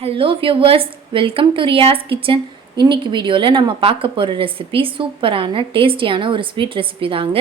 Hello viewers welcome to Riya's kitchen இன்னைக்கு வீடியோவில் நம்ம பார்க்க போகிற ரெசிபி சூப்பரான டேஸ்டியான ஒரு ஸ்வீட் ரெசிபி தாங்க.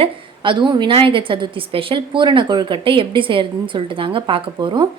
அதுவும் விநாயகர் சதுர்த்தி ஸ்பெஷல் பூரண கொழுக்கட்டை எப்படி செய்கிறதுன்னு சொல்லிட்டு தாங்க பார்க்க போகிறோம்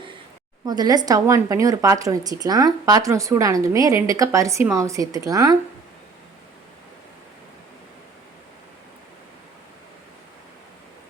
முதல்ல ஸ்டவ் ஆன் பண்ணி ஒரு பாத்திரம் வச்சுக்கலாம். பாத்திரம் சூடானதுமே ரெண்டு கப் அரிசி மாவு சேர்த்துக்கலாம்.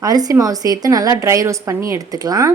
அரிசி மாவு சேர்த்து நல்லா ட்ரை ரோஸ்ட் பண்ணி எடுத்துக்கலாம்.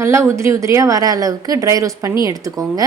நல்லா உதிரி உதிரியாக வர அளவுக்கு ட்ரை ரோஸ்ட் பண்ணி எடுத்துக்கோங்க.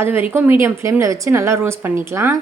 அது வரைக்கும் மீடியம் ஃப்ளேமில் வச்சு நல்லா ரோஸ்ட் பண்ணிக்கலாம்.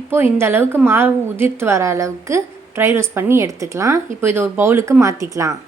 இப்போது இந்த அளவுக்கு மாவு உதிர்த்து வர அளவுக்கு ட்ரை ரோஸ்ட் பண்ணி எடுத்துக்கலாம். இப்போ இதை ஒரு பவுலுக்கு மாற்றிக்கலாம்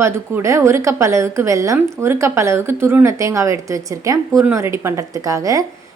இப்போ அது கூட ஒரு கப் அளவுக்கு வெல்லம் ஒரு கப் அளவுக்கு துருண தேங்காவை எடுத்து வச்சுருக்கேன். பூர்ணம் ரெடி பண்ணுறதுக்காக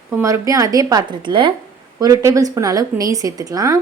இப்போ மறுபடியும் அதே பாத்திரத்தில் ஒரு டேபிள் ஸ்பூன் அளவுக்கு நெய் சேர்த்துக்கலாம்.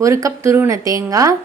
ஒரு கப் துருவன தேங்காய்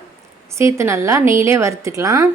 சேர்த்து நல்லா நெய்யிலே வறுத்துக்கலாம்.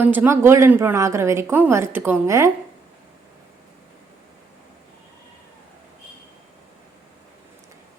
கொஞ்சமாக கோல்டன் ப்ரௌன் ஆகிற வரைக்கும் வறுத்துக்கோங்க.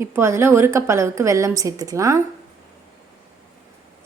இப்போ அதில் ஒரு கப் அளவுக்கு வெல்லம் சேர்த்துக்கலாம்.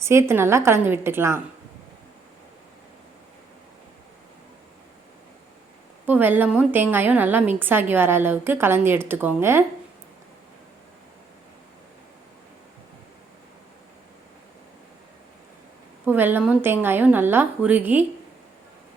சேர்த்து நல்லா கலந்து விட்டுக்கலாம். இப்போ வெல்லமும் தேங்காயும் நல்லா மிக்ஸ் ஆகி வர அளவுக்கு கலந்து எடுத்துக்கோங்க. இப்போ வெல்லமும் தேங்காயும் நல்லா உருகி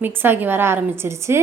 மிக்ஸ் ஆகி வர ஆரம்பிச்சிருச்சு.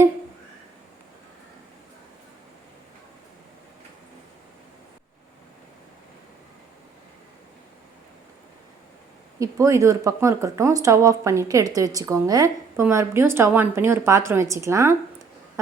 இப்போது இது ஒரு பக்கம் இருக்கட்டும். ஸ்டவ் ஆஃப் பண்ணிவிட்டு எடுத்து வச்சுக்கோங்க. இப்போ மறுபடியும் ஸ்டவ் ஆன் பண்ணி ஒரு பாத்திரம் வச்சுக்கலாம்.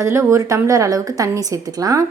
அதில் ஒரு டம்ளர் அளவுக்கு தண்ணி சேர்த்துக்கலாம்.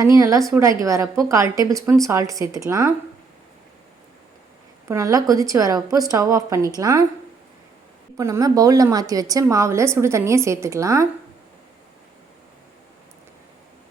தண்ணி நல்லா சூடாகி வரப்போ கால் டேபிள் ஸ்பூன் சால்ட் சேர்த்துக்கலாம். இப்போ நல்லா கொதித்து வரப்போ ஸ்டவ் ஆஃப் பண்ணிக்கலாம். இப்போ நம்ம பவுலில் மாற்றி வச்ச மாவில் சுடு தண்ணியை சேர்த்துக்கலாம்.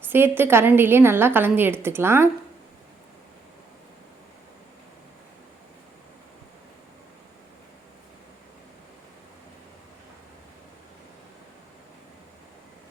சேர்த்து கரண்டிலே நல்லா கலந்து எடுத்துக்கலாம்.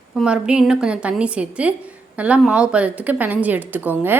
இப்போ மறுபடியும் இன்னும் கொஞ்சம் தண்ணி சேர்த்து நல்லா மாவு பதத்துக்கு பிணைஞ்சி எடுத்துக்கோங்க.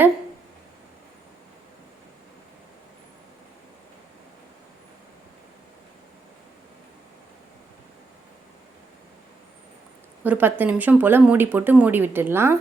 ஒரு பத்து நிமிஷம் போல் மூடி போட்டு மூடி விட்டுடலாம்.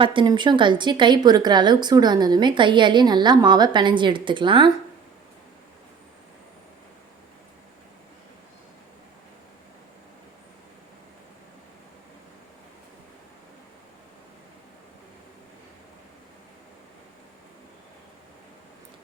பத்து நிமிஷம் கழித்து கை பொறுக்கிற அளவுக்கு சூடு வந்ததுமே கையாலேயே நல்லா மாவை பிணைஞ்சி எடுத்துக்கலாம்.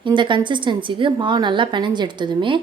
இந்த கன்சிஸ்டன்சிக்கு மாவு நல்லா பிணைஞ்சி எடுத்ததுமே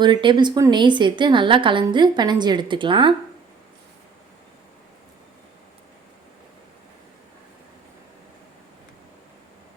ஒரு டேபிள் ஸ்பூன் நெய் சேர்த்து நல்லா கலந்து பிணைஞ்சி எடுத்துக்கலாம்.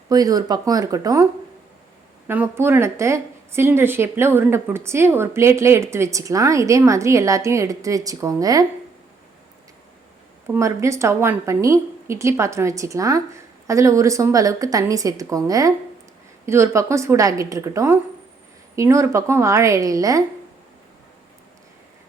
இப்போ இது ஒரு பக்கம் இருக்கட்டும். நம்ம பூரணத்தை சிலிண்டர் ஷேப்பில் உருண்டை பிடிச்சி ஒரு பிளேட்டில் எடுத்து வச்சுக்கலாம். இதே மாதிரி எல்லாத்தையும் எடுத்து வச்சுக்கோங்க. இப்போ மறுபடியும் ஸ்டவ் ஆன் பண்ணி இட்லி பாத்திரம் வச்சுக்கலாம். அதில் ஒரு சொம்பு அளவுக்கு தண்ணி சேர்த்துக்கோங்க. இது ஒரு பக்கம் சூடாகிட்டு இருக்கட்டும். இன்னொரு பக்கம் வாழை இலையில்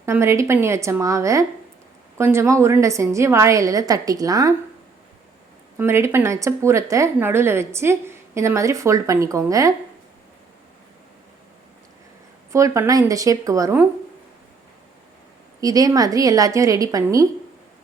நம்ம ரெடி பண்ணி வச்ச மாவை கொஞ்சமாக உருண்டை செஞ்சு வாழை இலையில் தட்டிக்கலாம். நம்ம ரெடி பண்ண வச்ச பூரத்தை நடுவில் வச்சு இந்த மாதிரி ஃபோல்ட் பண்ணிக்கோங்க. ஃபோல்ட் பண்ணால் இந்த ஷேப்க்கு வரும். இதே மாதிரி எல்லாத்தையும் ரெடி பண்ணி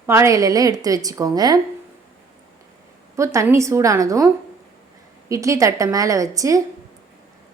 வாழை இலையில் எடுத்து வச்சுக்கோங்க. இப்போது தண்ணி சூடானதும் இட்லி தட்டை மேலே வச்சு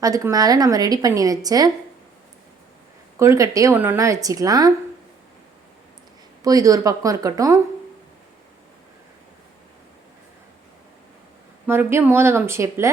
அதுக்கு மேலே நம்ம ரெடி பண்ணி வச்ச கொழுக்கட்டையை ஒன்று ஒன்றா வச்சுக்கலாம். இப்போது இது ஒரு பக்கம் இருக்கட்டும். மறுபடியும் மோதகம் ஷேப்பில்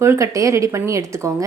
கொழுக்கட்டையை ரெடி பண்ணி எடுத்துக்கோங்க.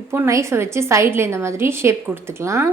இப்போ இப்போது நைஃபை வச்சு சைடில் இந்த மாதிரி ஷேப் கொடுத்துக்கலாம்.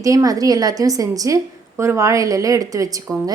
இதே மாதிரி எல்லாத்தையும் செஞ்சு ஒரு வாழை இலையில எடுத்து வச்சுக்கோங்க.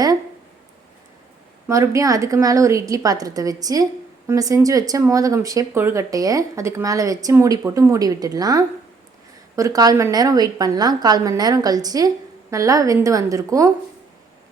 மறுபடியும் அதுக்கு மேலே ஒரு இட்லி பாத்திரத்தை வச்சு நம்ம செஞ்சு வச்ச மோதகம் ஷேப் கொழுக்கட்டையை அதுக்கு மேலே வச்சு மூடி போட்டு மூடி விட்டுடலாம். ஒரு கால் மணி நேரம் வெயிட் பண்ணலாம். கால் மணி நேரம் கழித்து நல்லா வெந்து வந்திருக்கும்.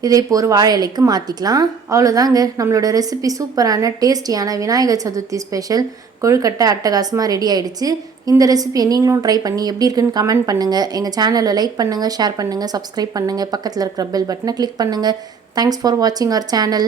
இதை இப்போ ஒரு வாழை இலைக்கு மாற்றிக்கலாம் அவ்வளோதாங்க நம்மளோட ரெசிபி சூப்பரான டேஸ்டியான விநாயகர் சதுர்த்தி ஸ்பெஷல் கொழுக்கட்டை அட்டகாசமாக ரெடி ஆகிடுச்சு இந்த ரெசிபியை நீங்களும் ட்ரை பண்ணி எப்படி இருக்குன்னு கமெண்ட் பண்ணுங்கள் எங்கள் சேனலை லைக் பண்ணுங்கள் ஷேர் பண்ணுங்கள் சப்ஸ்கிரைப் பண்ணுங்கள் பக்கத்தில் இருக்கிற பெல் பட்டனை கிளிக் பண்ணுங்கள் தேங்க்ஸ் ஃபார் வாட்சிங் அவர் சேனல்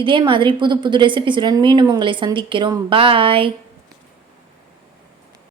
இதே மாதிரி புது புது ரெசிபிஸுடன் மீண்டும் உங்களை சந்திக்கிறோம். பாய்